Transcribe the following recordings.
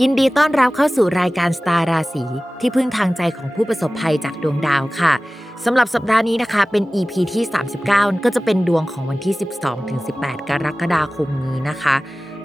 ยินดีต้อนรับเข้าสู่รายการสตาร์ราศีที่พึ่งทางใจของผู้ประสบภัยจากดวงดาวค่ะสำหรับสัปดาห์นี้นะคะ เป็น EP ที่ 39 ก็จะเป็นดวงของวันที่ 12-18 กรกฎาคมนี้นะคะ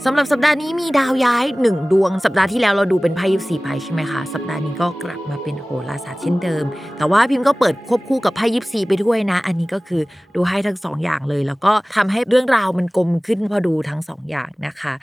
สำหรับสัปดาห์นี้มีดาวย้ายหนึ่งดวง สัปดาห์ที่แล้วเราดูเป็นไพ่ยิปซีไพ่ใช่ไหมคะสัปดาห์นี้ก็กลับมาเป็นโหราศาสตร์เช่นเดิม แต่ว่าพิมพ์ก็เปิดควบคู่กับไพ่ยิปซีไปด้วยนะ อันนี้ก็คือดูให้ทั้งสองอย่างเลย แล้วก็ทำให้เรื่องราวมันกลมขึ้นพอดูทั้งสองอย่างนะคะ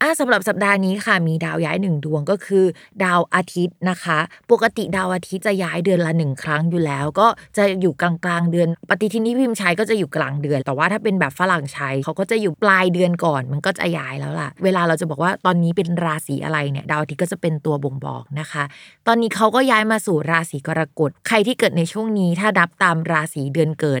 อะสำหรับสัปดาห์นี้ค่ะมีดาวย้ายหนึ่งดวงก็คือ ดาวอาทิตย์นะคะ ปกติดาวอาทิตย์จะย้ายเดือนละหนึ่งครั้งอยู่แล้ว ก็จะอยู่กลางกลางเดือน ปฏิทินที่พิมพ์ใช้ก็จะอยู่กลางเดือน แต่ว่าถ้าเป็นแบบฝรั่งใช้เขาก็จะอยู่ปลายเดือนก่อน มันก็จะย้ายแล้วล่ะ เวลาเราจะบอกว่าตอนนี้เป็นราศีอะไรเนี่ยดาวอาทิตย์ก็จะเป็นตัวบ่งบอกนะคะ ตอนนี้เขาก็ย้ายมาสู่ราศีกรกฎใครที่เกิดในช่วงนี้ถ้านับตามราศีเดือนเกิด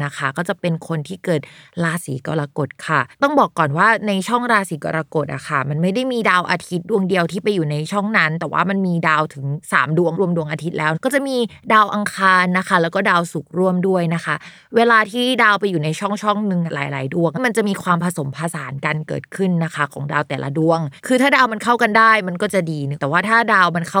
นะคะ ก็จะเป็นคนที่เกิดราศีกรกฎค่ะ ต้องบอกก่อนว่าในช่องราศีกรกฎอะค่ะ มันไม่ได้มีดาวอาทิตย์ดวงเดียวที่ไปอยูู่่ในช่องนั้น แต่ว่ามันมีดาวถึง 3 ดวงรวมดวงอาทิตย์แล้ว ก็จะมีดาวอังคารนะคะ แล้วก็ดาวศุกร์ร่วมด้วยนะคะ เวลาที่ดาวไปอยู่ในช่องช่องหนึ่งหลาย ๆ ดวง มันจะมีความผสมผสานกันเกิดขึ้นนะคะ ของดาวแต่ละดวง คือถ้าดาวมันเข้ากันได้มันก็จะดีแต่ว่าถ้าดาวมันเข้า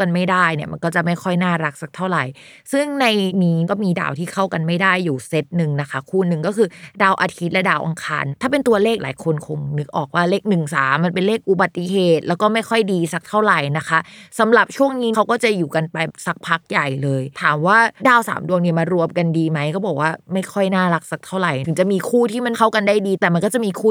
กันไม่ได้เนี่ยมันก็จะไม่ค่อยน่ารักสักเท่าไหร่ ซึ่งในนี้ก็มีดาวที่เข้ากันไม่ได้อยู่เซตหนึ่งนะคะ คู่หนึ่งก็คือดาวอาทิตย์และดาวอังคาร ถ้าเป็นตัวเลขหลายคนคงนึกออกว่าเลข1 3มันเป็นเลขอุบัติเหตุ แล้วก็ไม่ค่อยดีสักเท่าไหร่นะคะสำหรับช่วงนี้เขาก็จะอยู่กันไปสักพักใหญ่เลย ถามว่าดาวสามดวงนี้มารวมกันดีไหมก็บอกว่าไม่ค่อยน่ารักสักเท่าไหร่ ถึงจะมีคู่ที่มันเข้ากันได้ดี แต่มันก็จะมีคู่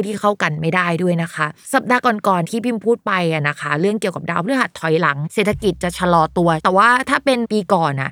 ที่เข้ากันไม่ได้ด้วยนะคะ สัปดาห์ก่อนๆที่พิมพ์พูดไปอะนะคะ เรื่องเกี่ยวกับดาวพฤหัสถอยหลัง เศรษฐกิจจะชะลอตัว แต่ว่าถ้าเป็นปีก่อนอะ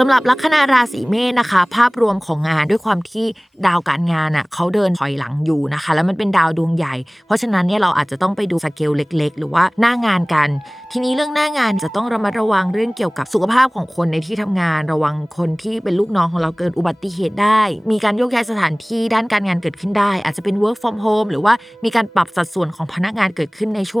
สำหรับลัคนาราศีเมษนะคะ ภาพรวมของงานด้วยความที่ดาวการงานอะเขาเดินถอยหลังอยู่นะคะ แล้วมันเป็นดาวดวงใหญ่ เพราะฉะนั้นเนี่ยเราอาจจะต้องไปดูสเกลเล็ก ๆ หรือว่าหน้างานกัน ทีนี้เรื่องหน้างานจะต้องระมัดระวังเรื่องเกี่ยวกับสุขภาพของคนในที่ทำงาน ระวังคนที่เป็นลูกน้องของเราเกิดอุบัติเหตุได้ มีการโยกย้ายสถานที่ด้านการงานเกิดขึ้นได้ อาจจะเป็น work from home หรือว่ามีการปรับสัดส่วนของพนักงานเกิดขึ้นในช่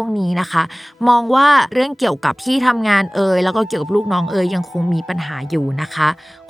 วงนี้นะคะ มองว่าเรื่องเกี่ยวกับที่ทำงานเอ่ยแล้วก็เกี่ยวกับลูกน้องเอ่ยยังคงมีปัญหาอยู่นะคะ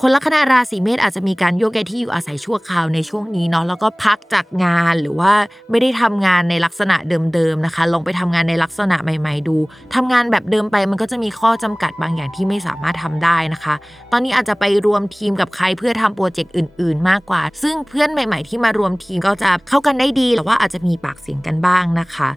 คนลัคนาราศีเมษอาจจะมีการโยกย้ายที่อยู่อาศัยชั่วคราวในช่วงนี้เนาะแล้วก็พักจากงานหรือว่าไม่ได้ทำงานในลักษณะเดิมๆนะคะ ลงไปทำงานในลักษณะใหม่ ๆ ดูทำงานแบบเดิมไปมันก็จะมีข้อจำกัดบางอย่างที่ไม่สามารถทำได้นะคะ ตอนนี้อาจจะไปรวมทีมกับใครเพื่อทำโปรเจกต์อื่น ๆ มากกว่า ซึ่งเพื่อนใหม่ ๆ ที่มารวมทีมก็จะเข้ากันได้ดีแต่ว่าอาจจะมีปากเสียงกันบ้างนะคะ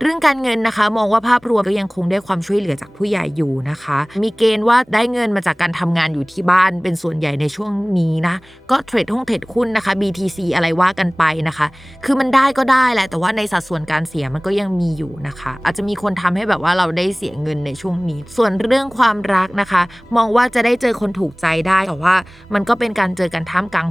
เรื่องการเงินนะคะ มองว่าภาพรวมก็ยังคงได้ความช่วยเหลือจากผู้ใหญ่อยู่นะคะ มีเกณฑ์ว่าได้เงินมาจากการทำงานอยู่ที่บ้านเป็นส่วนใหญ่ในช่วงนี้นะ ก็เทรดห้องเทรดหุ้นนะคะ BTC อะไรว่ากันไปนะคะ คือมันได้ก็ได้แหละ แต่ว่าในสัดส่วนการเสียมันก็ยังมีอยู่นะคะ อาจจะมีคนทำให้แบบว่าเราได้เสียเงินในช่วงนี้ ส่วนเรื่องความรักนะคะ มองว่าจะได้เจอคนถูกใจได้แต่ว่า มันก็เป็นการเจอกันท่ามกลาง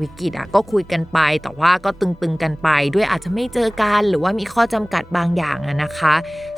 วิกฤตอะก็คุยกันไป แต่ว่าก็ตึงๆกันไป ด้วยอาจจะไม่เจอกันหรือว่ามีข้อจำกัดบางอย่างนะคะ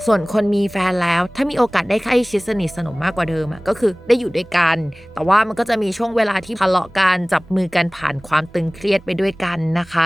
ส่วนคนมีแฟนแล้ว ถ้ามีโอกาสได้ใกล้ชิดสนิทสนมมากกว่าเดิมอะก็คือได้อยู่ด้วยกัน แต่ว่ามันก็จะมีช่วงเวลาที่ทะเลาะกันจับมือกันผ่านความตึงเครียดไปด้วยกันนะคะ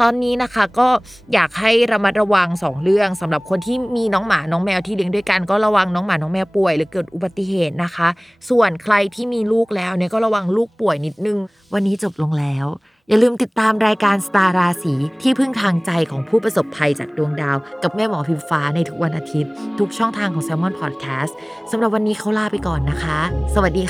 ตอนนี้นะคะก็อยากให้ระมัดระวัง 2 เรื่องสำหรับคนที่มีน้องหมาน้องแมวที่เลี้ยงด้วยกัน ก็ระวังน้องหมาน้องแมวป่วยหรือเกิดอุบัติเหตุนะคะ ส่วนใครที่มีลูกแล้วเนี่ยก็ระวังลูกป่วยนิดนึง วันนี้จบลงแล้วอย่าลืมติดตามรายการสตาราศีที่พึ่งทางใจของผู้ประสบภัยจากดวงดาว กับแม่หมอพิมฟ้าในทุกวันอาทิตย์ ทุกช่องทางของ s ซ l m o n Podcast สำหรับวันนี้เขาลาไปก่อนนะคะ สวัสดี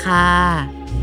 ค่ะ